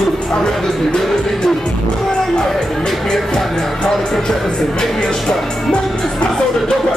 I'd rather be real than you. I had to make me a cop now. Call the contract and say, make me a strap. I sold the dope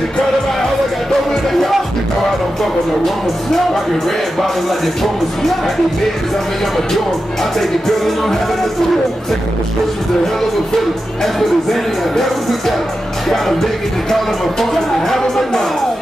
they just cut my house. I got dope in the house. You know I don't fuck with no rumors. Rockin' red bottles like they promise. I keep babies, I I'm a door. I take it pills and I'm having a thrill. Taking prescriptions, the hell of a feeling. As for the Xanny, I never forgot. Got a them begging and calling my phone and having my mouth.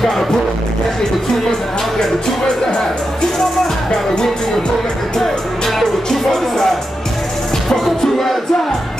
Got a book, catch me for two months got the two months to hide. Got a whip in the book like a threat. There were two on the side. Fuck them two at a time.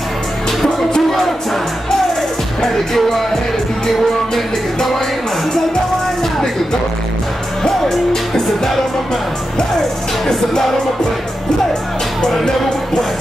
Fuck them two at a time. Had to get where I had to It's a lot on my mind. Hey. It's a lot on my plate. But I never would play.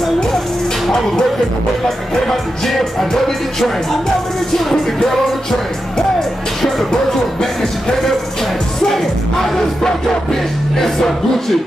I was working the way like I came out the gym. I never get trained. I never get trained. Put the girl on the train. Hey. Stripped the bird to her back and she came up the train. Say, I just broke your bitch and some Gucci.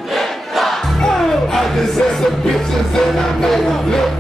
I just had some bitches and I made them look.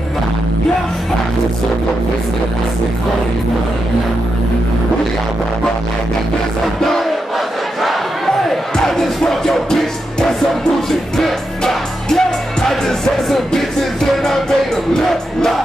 I just took a piss and I said, Cody, we got my mama made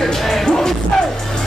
it. what we say?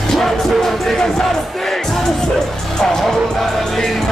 Niggas. I'm a sick. A whole lot of lean.